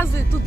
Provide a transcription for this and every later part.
розказую. Тут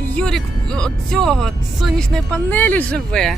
Юрік от цього з сонячної панелі живе.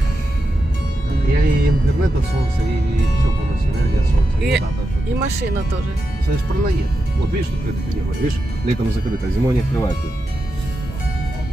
Я и интернет от солнца, и, все полностью энергия от солнца. И- Ну, да, даже. І машина теж. Знаешь, параноид. Вот видишь, тут открытых не было. Видишь, летом закрыто, зимой не открывают тут.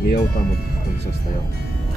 И Я вот там вот в конце стоял.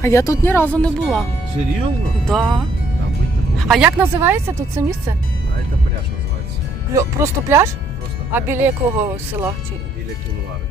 А я тут ні разу не була. Серьезно? Да. Там быть такого. А як називається тут це місце? А это пляж называется. Пльо- Просто пляж? Просто А пляж. біля якого села? Чи- Или кинуары.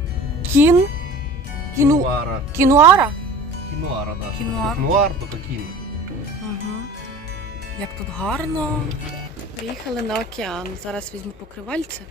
Кін? Кіну... Кинуара. Кінуара? Кинуара, да. Кинуар. Как Нуар, только кин. Угу. Як тут гарно. Приїхали на океан. Зараз візьму покривальце.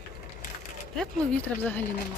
Тепло вітра взагалі нема.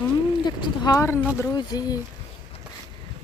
М, як тут гарно, друзі.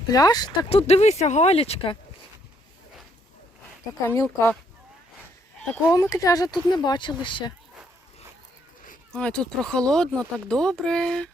Пляж? Так тут дивися, галічка. Така мілка. Такого ми пляжа тут не бачили ще. Ой, тут прохолодно, так добре.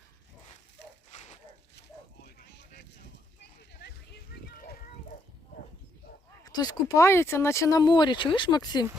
Хтось купається, наче на морі. Чуєш, Максим?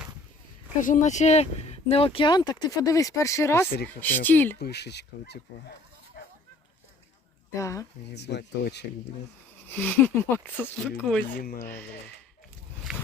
Кажу, наче не океан, так ти подивись перший раз. Штіль. Пышечка, типа, Да. цветочек, блядь. Макс, успокойся.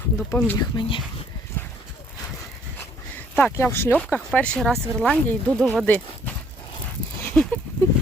Допоміг мені. Так, я в шльопках перший раз в Ірландії йду до води.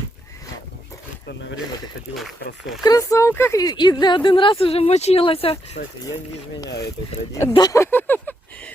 В остальное время ты ходила в В кроссовках. кросовках і, і не один раз уже мочилася. Кстати, я не изменяю этой традиции. Да.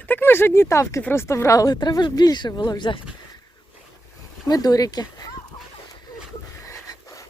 Так ми ж одні тапки просто брали. Треба ж більше було взяти. Ми дуріки.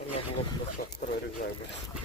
У меня было хорошо, второй рюкзак, блядь.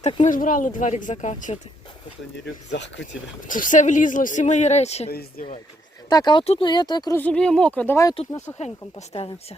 Так ми ж брали два рюкзака. Чого ти? Это не рюкзак у тебя. Тут все влізло, всі мої речі. Это издевательство. Так, а отут, ну, я так розумію, мокро. Давай тут на сухенькому постелимося.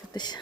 Тут десь.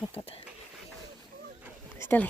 Отут. Стели.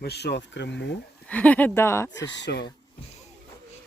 Ми що, в Криму? да. Це що?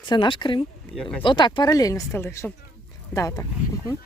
Це наш Крим. Якась Отак, паралельно стели, щоб. Да, так. Угу.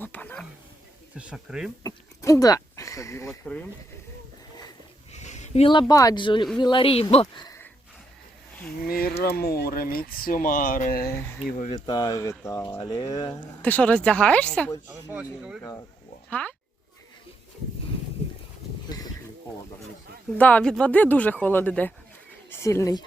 Опана. Це що, Крим? Да. Це Вілла Крим? Віла Баджо, Віла Рібо. Мірамуре, Міцюмаре. Іво, вітаю, Віталій. Ти що, роздягаєшся? Га? Да, від води дуже холод іде. Сильний.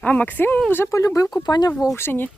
А Максим вже полюбив купання в Вовшині.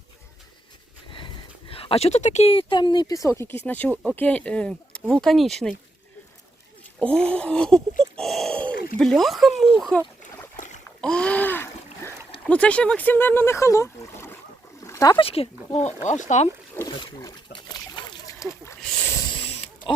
А чого тут такий темний пісок, якийсь, наче оке... е, вулканічний? О, бляха-муха! А, ну це ще Максим, мабуть, не хало. Тапочки? О, аж там. О,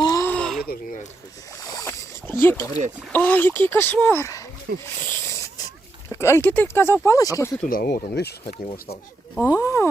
Мне тоже не нравится. як... Это грязь. О, який кошмар! А які ти казав А палички? пошли туда, вот он, видишь, от него осталось. А,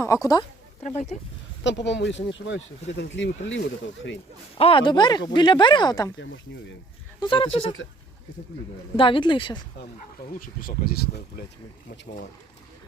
а куди? Треба йти? Там, по-моему, если не ошибаюсь, вот этот отливый прилив, вот эта вот хрень. А, Там до будет берега? только больше Біля берега песка, там? хотя, может, не уверен. Ну зараз Это сейчас туди. отли- это отлив, наверное. Да, відлив зараз. Там получше песок, а здесь это, блядь, мочмала.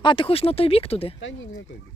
А, ти хочеш на той бік туди? Да не, не на той бег.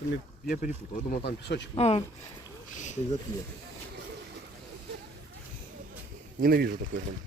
Там я- Я перепутал, я думал, там песочек. А. Это из отлива. Ненавижу такой грунт.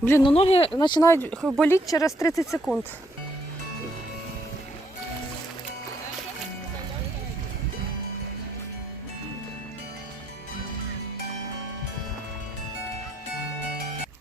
Блін, ну ноги починають боліти через 30 секунд.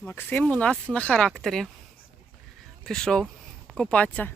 Максим у нас на характері. Пішов купатися.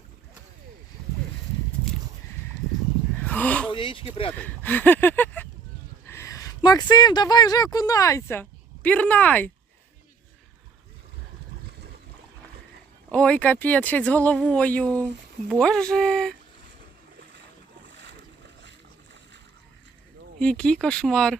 яички прятай. Максим, давай вже окунайся. пірнай! Ой, капець, ще й з головою. Боже. Який кошмар.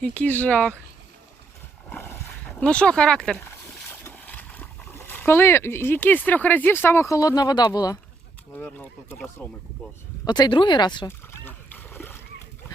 Який жах. Ну що, характер? Коли який з трьох разів сама холодна вода була? Наверное, вот когда с Ромой купался. Оцей другий раз що?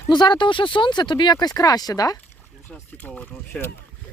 Ну зараз того, що сонце, тобі якось краще, так? Да? Ну, типа вот вообще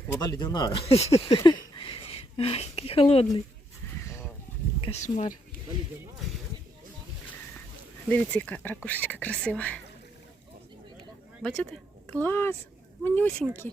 вода ледяная. Який холодний. Кошмар. Дивіться, яка ракушечка красива. Бачите? Клас! Манюсенький.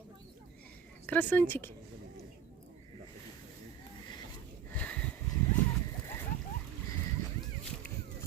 Красунчики.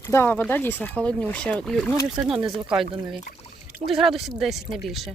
Да, вода дійсно холоднюща. Ноги все одно не звикають до неї. Ну, Десь градусів 10 не більше.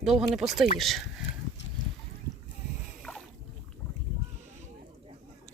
Довго не постоїш.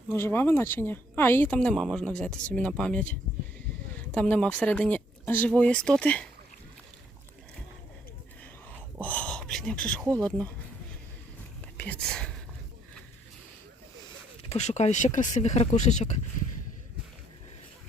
Ну, жива вона чи ні? А, її там нема, можна взяти собі на пам'ять. Там нема всередині живої істоти. О, блін, як же ж холодно. Капець. Пошукаю ще красивих ракушечок.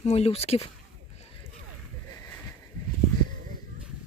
Молюсків.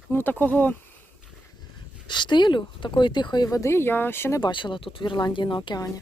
Ну, такого штилю, такої тихої води я ще не бачила тут в Ірландії на океані.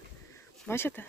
Бачите?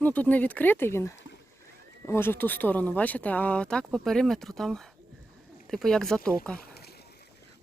Ну тут не відкритий він, може в ту сторону, бачите, а так по периметру там, типу як затока.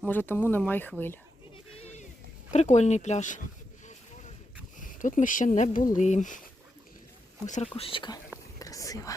Може тому немає хвиль. Прикольний пляж. Тут ми ще не були. Ось ракушечка красива.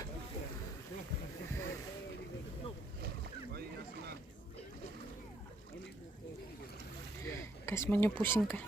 Якась манюпусінька.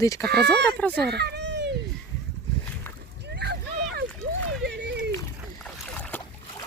Водичка прозора, прозора.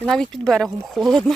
І навіть під берегом холодно.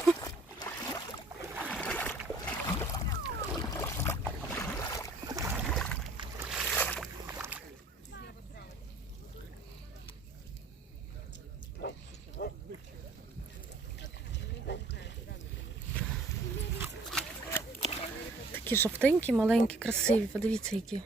Такі жовтенькі, маленькі, красиві. Подивіться, які.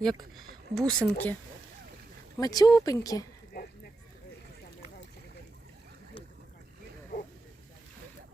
Як бусинки. Матюпенькі.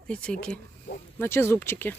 Дивіться, які. Наче зубчики.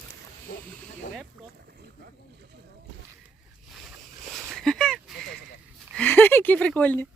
Які прикольні.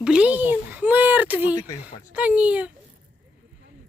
Блін, мертві. Та ні.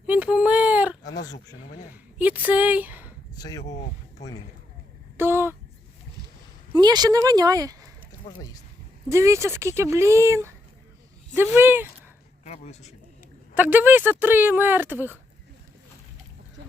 Він помер. А на зуб ще не воняє? І цей. Це його племінник. Да. Ні, ще не воняє. Так можна їсти. Дивіться, скільки, блін. Диви. Крабові суші. Так дивися, три мертвих.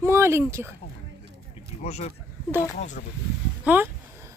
Маленьких. Може, Да. фронт зробити? А?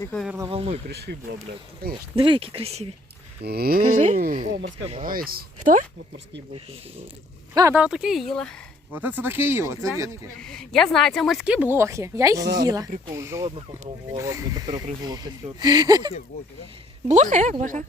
Их, наверное, волной пришибло, блядь. Звісно. Диви, які красиві. Кажи. О, морская блоха. Найс. Хто? Вот морские блохи. А, да, таке їла. От це таке їло, це ветки. Я знаю, це морські блохи. Я їх Ну да, їла. это прикол, взяла одну попробовала, одну, которая прыгнула в костер. Блоха як блоха?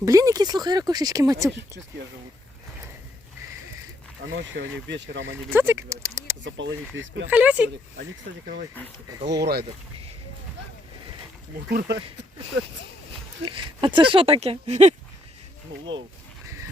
Блін, які слухай ракушечки матюк. Они в ческе живут. А ночью они вечером они Кто ты? любят заполонить весь пляж. Халёсик. Они, кстати, кровопийцы. Це лоурайдер. Ура. А це що таке? Ну, лоу.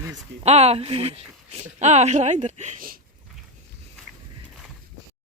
Низкий. А, Гонщик. а, райдер.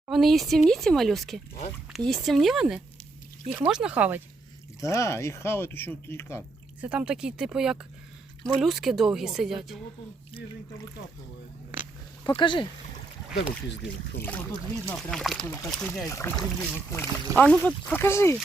Вони їстівні ці малюски? А? Їстівні вони? Їх можна хавати? Да, їх хавають ще і як. Це там такі, типу, як молюски довгі сидять. Вот он свеженько выкапывает. Покажи. Дай би пізди. що воно? Вот тут видно, прям какой-то такой из-под земли выходит. А ну по- покажи.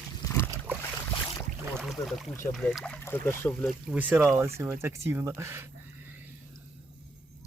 Вот, вот эта куча, блядь, только что, блядь, высиралась, ебать, активно.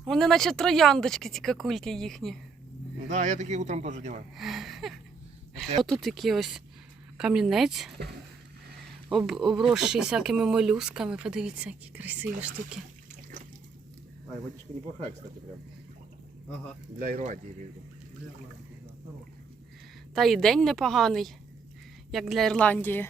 Вони наче трояндочки, ці какульки їхні. Да, я такі утром теж делаю. Отут такий ось камінець. об, обросший всякими молюсками. Подивіться, які красиві штуки. А, водичка неплохая, кстати, прям. Ага. Для Ирландии, имею в виду. Та і день непоганий, як для Ірландії.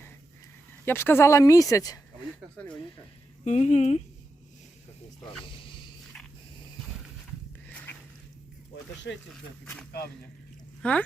Я б сказала місяць. А вы не сказали, вы никак. Угу. Как ни странно. Ой, это ж эти, блядь, такие камни. А?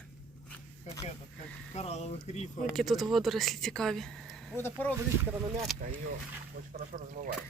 Как это, как коралловых рифов. Які тут водорослі цікаві. Ну, это порода, видите, когда она мягкая, ее очень хорошо размывает.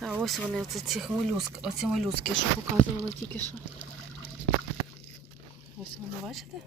А ось вони, оце ці молюски, оці молюски, що показували тільки що. Ось вони, бачите?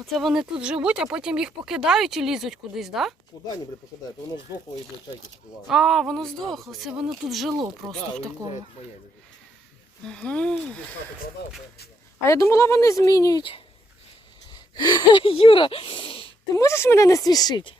Оце вони тут живуть, а потім їх покидають і лізуть кудись, так? Да? Куда они, блядь, попадают? Оно сдохло и, блядь, чайки спевало. А, воно здохло, це воно тут жило просто в такому. Ага. А я думала, вони змінюють. Юра, ти можеш мене не смішити?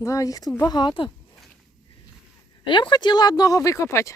Да, їх тут багато. А я б хотіла одного викопати.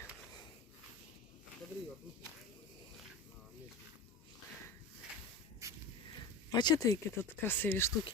Бачите, які тут красиві штуки.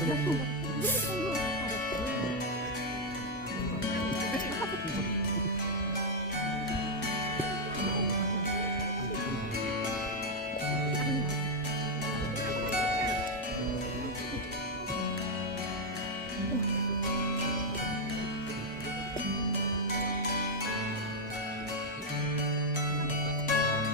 そう、そう、そう、そう、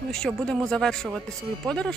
Ну що, будемо завершувати свою подорож.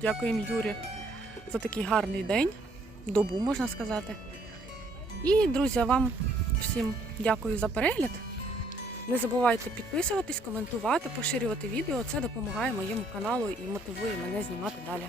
Дякуємо Юрі за такий гарний день, добу можна сказати. І, друзі, вам всім дякую за перегляд. Не забувайте підписуватись, коментувати, поширювати відео. Це допомагає моєму каналу і мотивує мене знімати далі.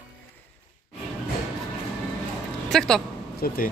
Це хто? Це ти.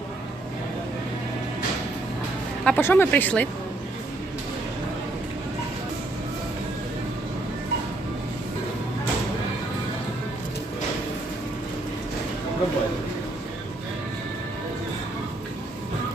А по що ми прийшли?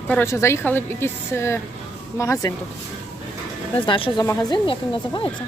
Коротше, заїхали в якийсь е, магазин тут. Не знаю, що за магазин, як він називається.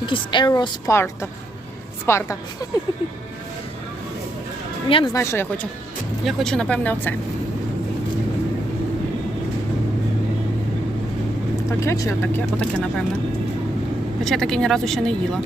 Якийсь Aero Sparta. Спарта. Я не знаю, що я хочу. Я хочу, напевне, оце. Таке чи отаке? Отаке, напевне. Хоча я таке ні разу ще не їла.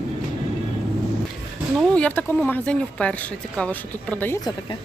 Ну, я в такому магазині вперше. Цікаво, що тут продається таке.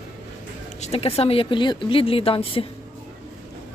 Чи таке саме, як в Лідлі і Дансі.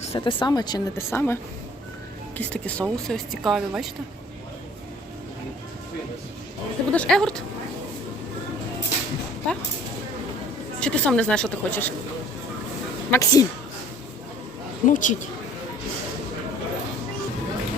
Все те саме чи не те саме. Якісь такі соуси ось цікаві, бачите? Ти будеш егурт? Так? Чи ти сам не знаєш, що ти хочеш? Максим! Мовчіть.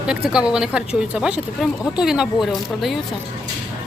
Як цікаво вони харчуються, бачите? Прям готові набори вон, продаються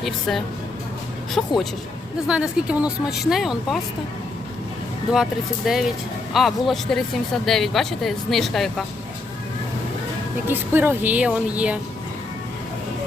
і все. Що хочеш. Не знаю, наскільки воно смачне, он паста. 2,39. А, було 4,79. Бачите, знижка яка. Якісь пироги он є.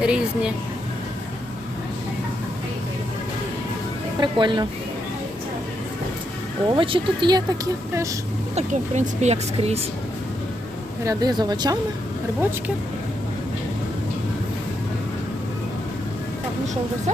Різні. Прикольно. Овочі тут є такі теж. Таке, в принципі, як скрізь. Ряди з овочами, грибочки. Так, ну що, вже все?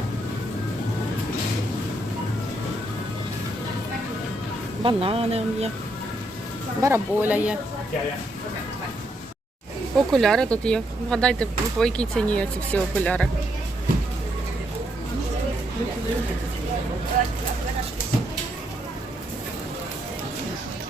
Банани є. Бараболя є. Окуляри тут є. Вгадайте, по якій ціні ці всі окуляри.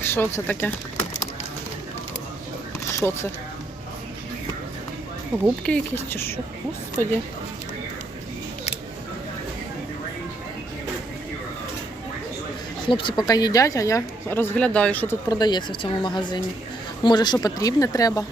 Що це таке? Що це? Губки якісь чи що? Господі. Хлопці поки їдять, а я розглядаю, що тут продається в цьому магазині. Може, що потрібне треба.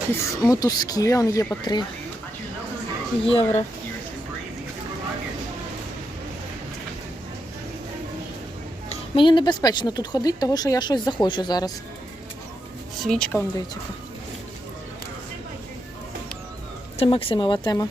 Якісь мотузки, он є по 3 євро. Мені небезпечно тут ходити, тому що я щось захочу зараз. Свічка, он дивіться. Це Максимова тема.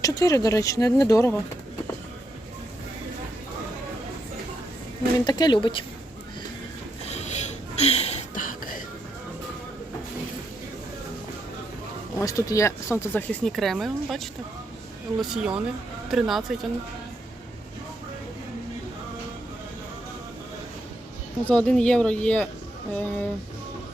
Чотири, до речі, недорого. Ну, він таке любить. Так. Ось тут є сонцезахисні креми, бачите? Лосьйони. 13 вони. За 1 євро є е,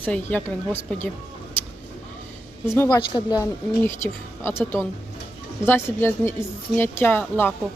цей, як він, господі. Змивачка для нігтів, ацетон. Засіб для зняття лаку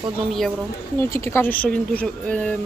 по 1 євро. Ну, тільки кажуть, що він дуже е,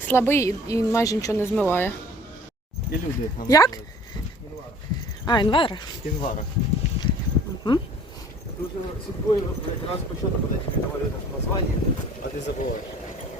слабий і майже нічого не змиває. І люди там. Як? А, інвер. Інвара. Угу. Тут судьбою якраз початку буде тобі говорити названня, а ти забуваєш.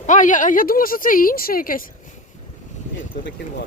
А, я, я думала, що це інше якесь. Ні, то не кінвар.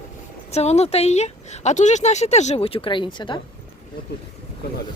Це воно те і є. А тут же ж наші теж живуть українці, так? Да? Ось тут, в каналі.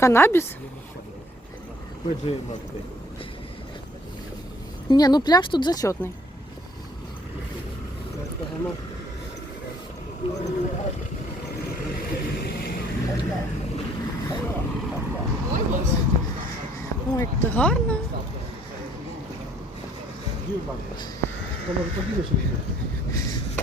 Канабіс? Пиджи матки. Ні, ну пляж тут зачетний. Ой, як це гарно.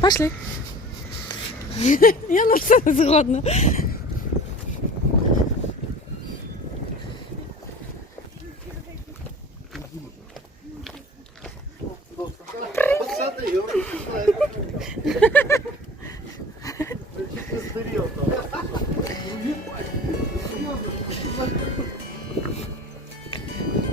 Пошли. Я на все не згодна.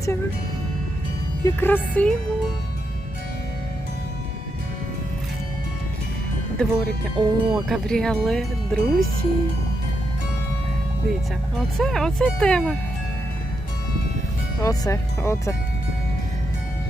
Тут. Як красиво. Дворики. О, кабріолет, друзі. Дивіться, оце, оце тема. Оце, оце.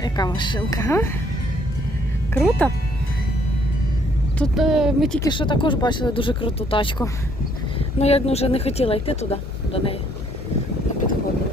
Яка машинка, га? Круто. Тут е, ми тільки що також бачили дуже круту тачку. Ну я вже не хотіла йти туди, до неї. Не підходила.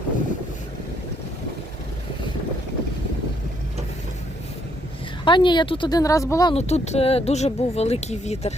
А, ні, я тут один раз була, але тут е, дуже був великий вітер.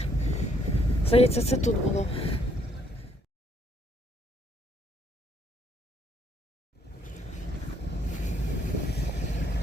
Здається, це тут було.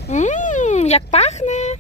Ммм, як пахне!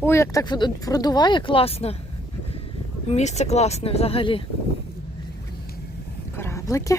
Ой, як так продуває класно. Місце класне взагалі. Кораблики.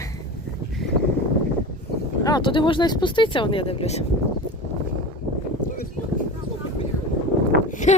А, туди можна і спуститися, вон я дивлюсь.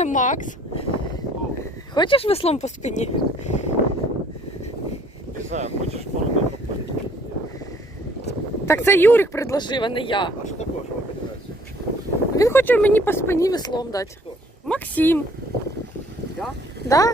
Макс. Хочеш веслом по спині? Не знаю, хочеш породи Так це Юрик предложив, а не я. А що такого, що подиваєтеся? Він хоче мені по спині веслом дати. Хто? Максим. Я? Да?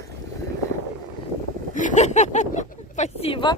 Спасибо.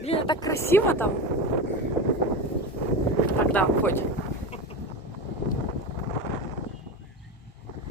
Блин, так красиво там. Да, ходь.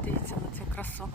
Дивіться на цю красу.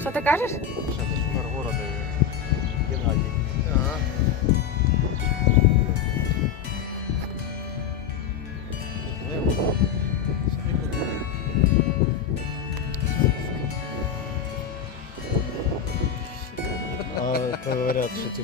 Що ти кажеш? Що ти шумер города є. Геннадій. Ага.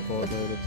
говорят, что типа вот говорят,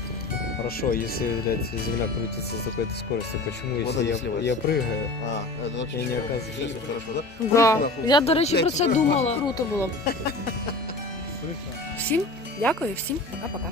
хорошо, если, блядь, земля крутится с такой-то скоростью, почему, Вода если не я, сливается. я прыгаю, А, это вообще Я не чудо. оказывается, Жизнь что- хорошо, да? Да. нахуй. Я, до речі, про Блядь, це супер думала. Круто було. Всім дякую, всім пока-пока.